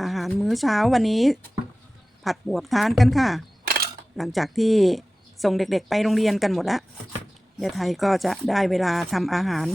อาหารมื้อเช้าวันนี้ ผัดบวบทานกันค่ะ หลังจากที่ส่งเด็กๆไปโรงเรียนกันหมดแล้วยายไทยก็จะได้เวลาทำอาหาร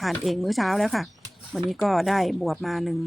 ทานเองมื้อเช้าแล้วค่ะ วันนี้ก็ได้บวบมาหนึ่ง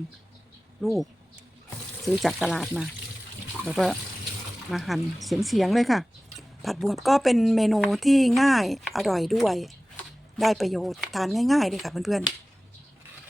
ลูก ซื้อจากตลาดมา แล้วก็มาหั่นเสียงๆเลยค่ะ ผัดบวบก็เป็นเมนูที่ง่ายอร่อยด้วย ได้ประโยชน์ทานง่ายๆเลยค่ะเพื่อน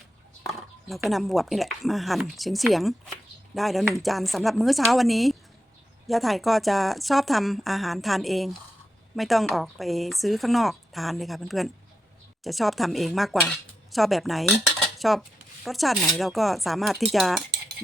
ๆเราก็นำบวบนี่แหละมาหั่นเสียงๆ ได้แล้วหนึ่งจานสำหรับมื้อเช้าวันนี้ย่าไทยก็จะชอบทำอาหารทานเอง ไม่ต้องออกไปซื้อข้างนอกทานเลยค่ะเพื่อนๆ จะชอบทำเองมากกว่า ชอบแบบไหน ชอบรสชาติไหนเราก็สามารถที่จะ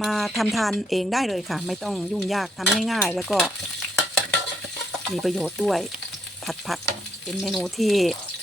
มาทำทานเองได้เลยค่ะ ไม่ต้องยุ่งยากทำง่ายๆ แล้วก็มีประโยชน์ด้วย ผัดผักเป็นเมนูที่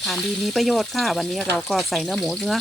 ทานดีมีประโยชน์ค่ะ วันนี้เราก็ใส่เนื้อหมูเนื้อ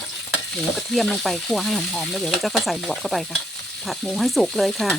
หมูกระเทียมลงไปคั่วให้หอมๆแล้วเดี๋ยวเราจะก็ใส่บวบเข้าไปค่ะ ผัดหมูให้สุกเลยค่ะ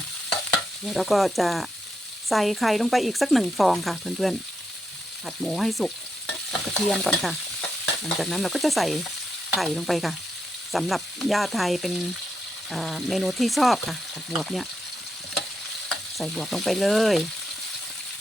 เดี๋ยวเราก็จะใส่ไข่ลงไปอีกสักหนึ่งฟองค่ะ เพื่อนๆ ผัดหมูให้สุกกับกระเทียมก่อนค่ะ หลังจากนั้นเราก็จะใส่ไข่ลงไปค่ะสำหรับยาไทยเป็นเมนูที่ชอบค่ะ ผัดบวบเนี่ย ใส่บวบลงไปเลย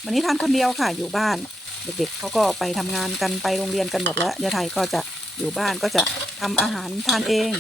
วันนี้ทานคนเดียวค่ะ อยู่บ้าน เด็กๆเขาก็ไปทำงานกันไปโรงเรียนกันหมดแล้วยาไทยก็จะอยู่บ้านก็จะทำอาหารทานเอง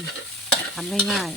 ทำง่าย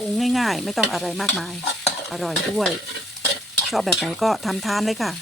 ปรุงง่าย ๆ ไม่ต้องอะไรมากมาย อร่อยด้วย ชอบแบบไหนก็ทำทานเลยค่ะ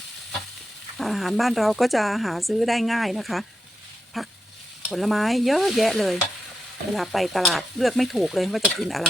อาหารบ้านเราก็จะหาซื้อได้ง่ายนะคะ ผักผลไม้เยอะแยะเลย เวลาไปตลาดเลือกไม่ถูกเลยว่าจะกินอะไร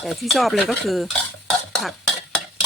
แต่ที่ชอบเลยก็คือผัก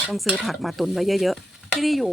ต้องซื้อผักมาตุนไว้เยอะๆ ที่นี่อยู่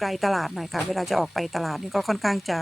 ไกลตลาดหน่อยค่ะ เวลาจะออกไปตลาดนี่ก็ค่อนข้างจะ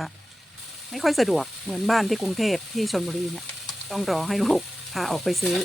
ไม่ค่อยสะดวกเหมือนบ้านที่กรุงเทพที่ชนบุรีเนี่ยต้องรอให้ลูกพาออกไปซื้อ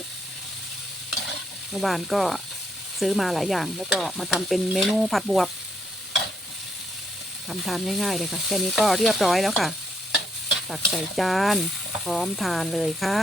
เมื่อวานก็ซื้อมาหลายอย่าง แล้วก็มาทำเป็นเมนูผัดบวบทำทานง่ายๆเลยค่ะ แค่นี้ก็เรียบร้อยแล้วค่ะ ตักใส่จาน พร้อมทานเลยค่ะ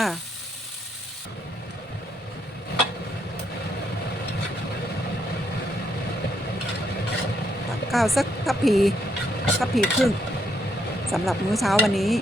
ตักข้าวสักทัพพีทัพพีครึ่งสำหรับมื้อเช้าวันนี้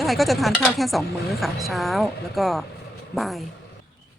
ยายก็จะทานข้าวแค่สองมื้อค่ะ เช้าแล้วก็บ่าย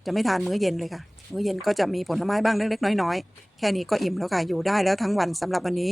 จะไม่ทานมื้อเย็นเลยค่ะ มื้อเย็นก็จะมีผลไม้บ้างเล็กๆน้อยๆ แค่นี้ก็อิ่มแล้วค่ะ อยู่ได้แล้วทั้งวันสำหรับวันนี้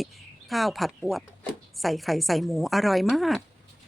ข้าวผัดบวบ ใส่ไข่ใส่หมูอร่อยมาก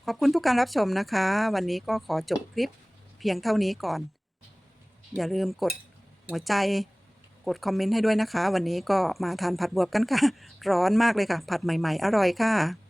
ขอบคุณทุกการรับชมนะคะ วันนี้ก็ขอจบคลิปเพียงเท่านี้ก่อน อย่าลืมกดหัวใจกดคอมเมนต์ให้ด้วยนะคะ วันนี้ก็มาทานผัดบวบกันค่ะ ร้อนมากเลยค่ะ ผัดใหม่ ๆ อร่อยค่ะ